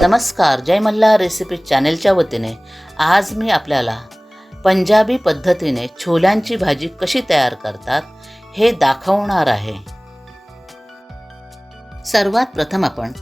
नमस्कार जय मल्ला रेसिपी चॅनेलच्या वतीने. आज मी आपल्याला पंजाबी पद्धतीने छोल्यांची भाजी कशी तयार करतात हे दाखवणार आहे. सर्वात प्रथम आपण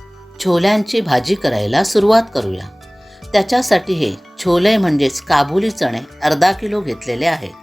छोल्यांची भाजी करायला सुरुवात करूया. त्याच्यासाठी हे छोले म्हणजेच काबुली चणे अर्धा किलो घेतलेले आहेत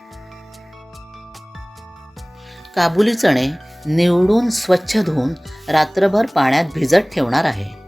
काबुली चणे निवडून स्वच्छ धुवून रात्रभर पाण्यात भिजत ठेवणार आहे.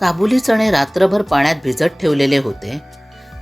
काबुली चणे रात्रभर पाण्यात भिजत ठेवलेले होते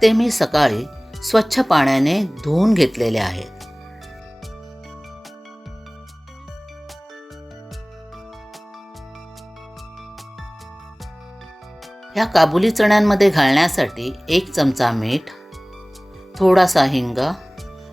ते मी सकाळी स्वच्छ पाण्याने धुवून घेतलेले आहेत. ह्या काबुली चण्यांमध्ये घालण्यासाठी एक चमचा मीठ थोडासा हिंग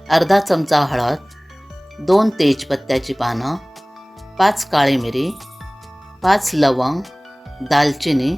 अर्धा चमचा हळद दोन तेजपत्त्याची पानं पाच काळी मिरी पाच लवंग दालचिनी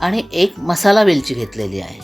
आणि एक मसाला वेलची घेतलेली आहे.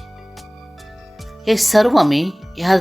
हे सर्व मी ह्या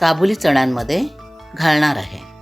काबुली चण्यांमध्ये घालणार आहे.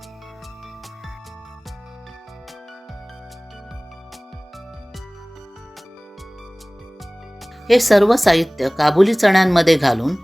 हे सर्व साहित्य काबुली चण्यांमध्ये घालून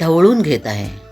ढवळून घेत आहे.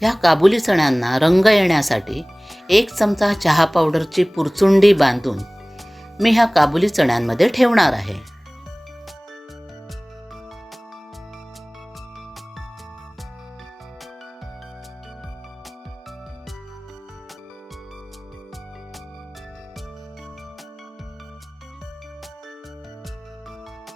ह्या काबुली चण्यांना रंग येण्यासाठी एक चमचा चहा पावडरची पुरचुंडी बांधून मी ह्या काबुली चण्यांमध्ये ठेवणार आहे.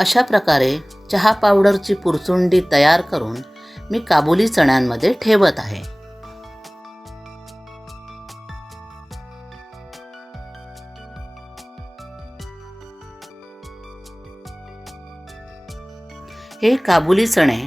अशा प्रकारे चहा पावडरची पुरचुंडी तयार करून मी काबुली चण्यांमध्ये ठेवत आहे. हे काबुली चणे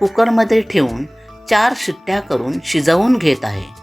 कुकरमध्ये ठेवून चार शिट्ट्या करून शिजवून घेत आहे.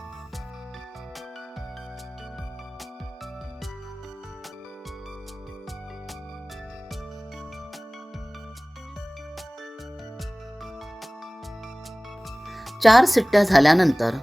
चार सिट्ट्या झाल्यानंतर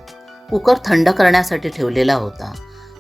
कुकर थंड करण्यासाठी ठेवलेला होता.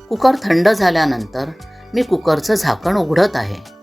कुकर थंड झाल्यानंतर मी कुकरचं झाकण उघडत आहे.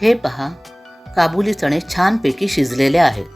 हे पहा काबुली चणे छानपैकी शिजलेले आहेत.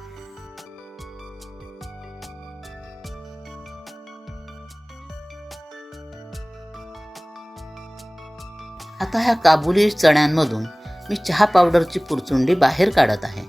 आता ह्या काबुली चण्यांमधून मी चहा पावडरची पुरचुंडी बाहेर काढत आहे.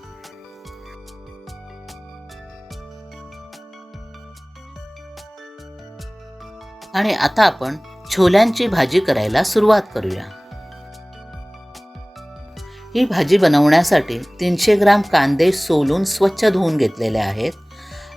आणि आता आपण छोल्यांची भाजी करायला सुरुवात करूया. ही भाजी बनवण्यासाठी तीनशे ग्राम कांदे सोलून स्वच्छ धुवून घेतलेले आहेत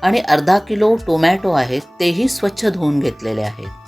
आणि अर्धा किलो टोमॅटो आहेत तेही स्वच्छ धुवून घेतलेले आहेत.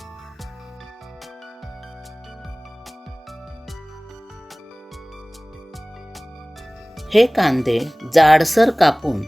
हे कांदे जाडसर कापून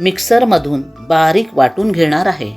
मिक्सरमधून बारीक वाटून घेणार आहे.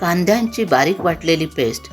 कांद्यांची बारीक वाटलेली पेस्ट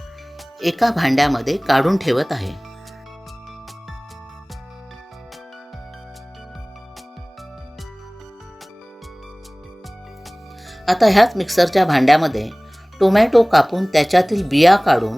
एका भांड्यामध्ये काढून ठेवत आहे. आता ह्याच मिक्सरच्या भांड्यामध्ये टोमॅटो कापून त्याच्यातील बिया काढून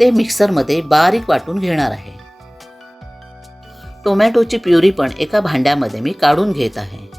ते मिक्सरमध्ये बारीक वाटून घेणार आहे. टोमॅटोची प्युरी पण एका भांड्यामध्ये मी काढून घेत आहे.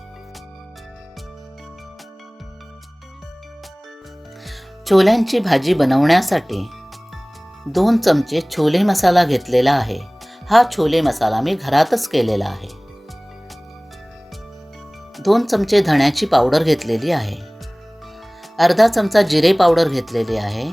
छोल्यांची भाजी बनवण्यासाठी दोन चमचे छोले मसाला घेतलेला आहे. हा छोले मसाला मी घरातच केलेला आहे. दोन चमचे धण्याची पावडर घेतलेली आहे. अर्धा चमचा जिरे पावडर घेतलेली आहे.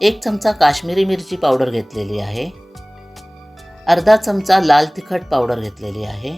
एक चमचा काश्मीरी मिरची पावडर घेतलेली आहे. अर्धा चमचा लाल तिखट पावडर घेतलेली आहे.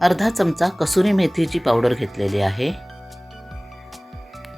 अर्धा चमचा कसुरी मेथीची पावडर घेतलेली आहे.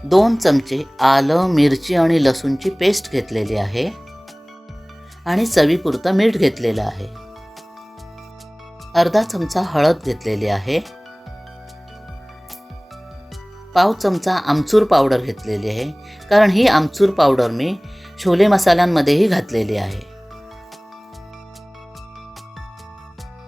दोन चमचे आलं मिरची आणि लसूणची पेस्ट घेतलेली आहे. आणि चवीपुरतं मीठ घेतलेलं आहे. अर्धा चमचा हळद घेतलेली आहे. पाव चमचा आमचूर पावडर घेतलेली आहे. कारण ही आमचूर पावडर मी छोले मसाल्यांमध्येही घातलेली आहे.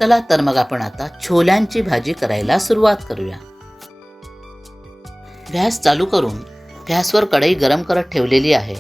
चला तर मग आपण आता छोल्यांची भाजी करायला सुरुवात करूया. गॅस चालू करून गॅसवर कढई गरम करत ठेवलेली आहे.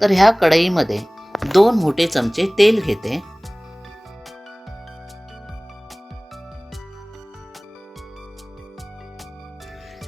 तर ह्या कढईमध्ये दोन मोठे चमचे तेल घेते.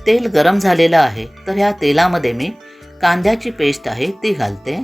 तेल गरम झालेलं आहे तर ह्या तेलामध्ये मी कांद्याची पेस्ट आहे ती घालते.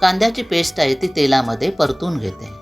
कांद्याची पेस्ट आहे ती तेलामध्ये परतून घेते.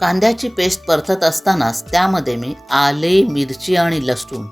कांद्याची पेस्ट परतत असतानाच त्यामध्ये मी आले मिरची आणि लसूण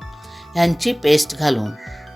ह्यांची पेस्ट घालून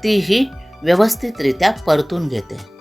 तीही व्यवस्थितरित्या परतून घेते.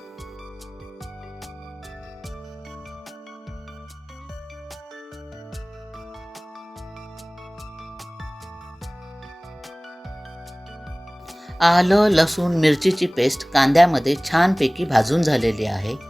आलं लसूण मिरचीची पेस्ट कांद्यामध्ये छानपैकी भाजून झालेली आहे.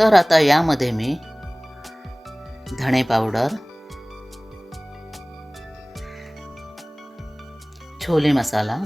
तर आता यामध्ये मी धणे पावडर छोले मसाला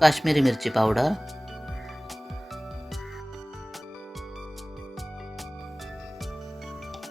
काश्मीरी मिरची पावडर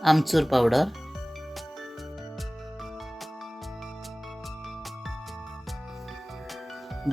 आमचूर पावडर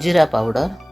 जिरा पावडर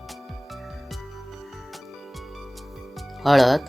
हळद.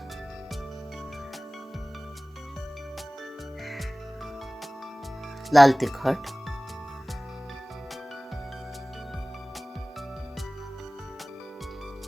लाल तिखट.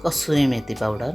कसुरी मेथी पावडर.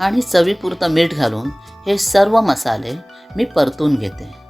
आणि चवीपुरतं मीठ घालून हे सर्व मसाले मी परतून घेते.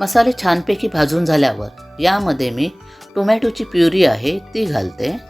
मसाले छानपैकी भाजून झाल्यावर यामध्ये मी टोमॅटोची प्युरी आहे ती घालते.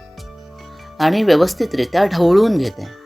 आणि व्यवस्थितरित्या ढवळून घेते.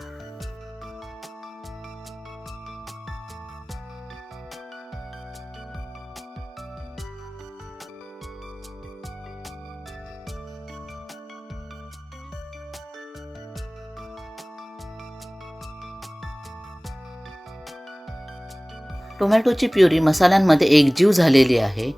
टोमॅटोची प्युरी मसाल्यांमध्ये एकजीव झालेली आहे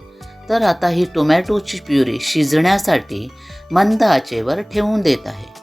तर आता ही टोमॅटोची प्युरी शिजण्यासाठी मंद आचेवर ठेवून देत आहे.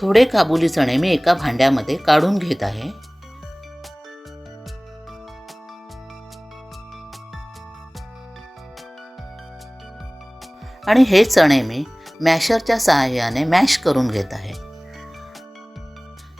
थोडे काबुली चणे मी एका भांड्यामध्ये काढून घेत आहे. आणि हे चणे मी मॅशरच्या सहाय्याने मॅश करून घेत आहे.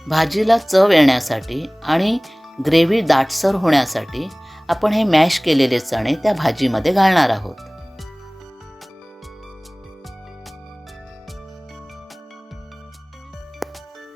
भाजीला चव येण्यासाठी आणि ग्रेव्ही दाटसर होण्यासाठी आपण हे मॅश केलेले चणे त्या भाजीमध्ये घालणार आहोत.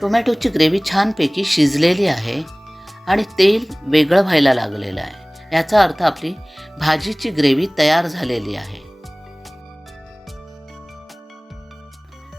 टोमॅटोची ग्रेव्ही छानपैकी शिजलेली आहे आणि तेल वेगळं व्हायला लागलेलं आहे. याचा अर्थ आपली भाजीची ग्रेव्ही तयार झालेली आहे.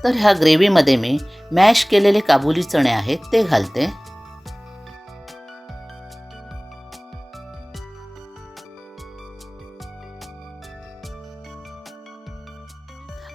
तर ह्या ग्रेव्हीमध्ये मी मॅश केलेले काबुली चणे आहेत ते घालते.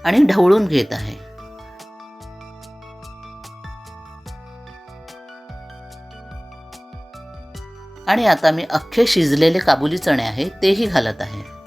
आणि ढवळून घेत आहे. आणि आता मी अख्खे शिजलेले काबुली चणे आहे तेही घालत आहे.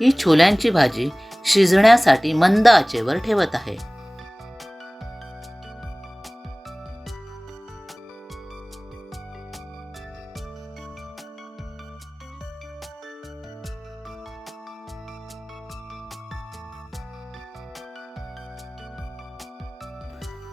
ही छोल्यांची भाजी शिजण्यासाठी मंद आचेवर ठेवत आहे.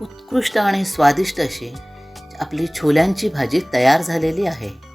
उत्कृष्ट आणि स्वादिष्ट अशी आपली छोल्यांची भाजी तयार झालेली आहे.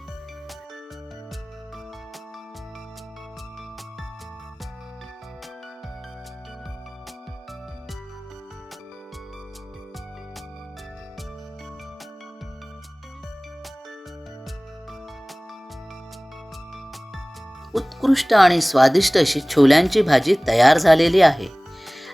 उत्कृष्ट आणि स्वादिष्ट अशी छोल्यांची भाजी तयार झालेली आहे.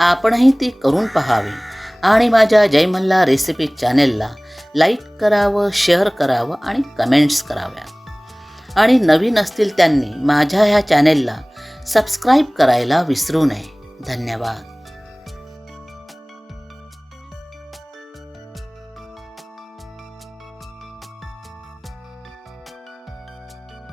आपणही ती करून पहावी. आणि माझ्या जयमल्ला रेसिपी चॅनेलला लाईक करावं शेअर करावं आणि कमेंट्स कराव्या. आणि नवीन असतील त्यांनी माझ्या ह्या चॅनेलला सबस्क्राईब करायला विसरू नये. धन्यवाद.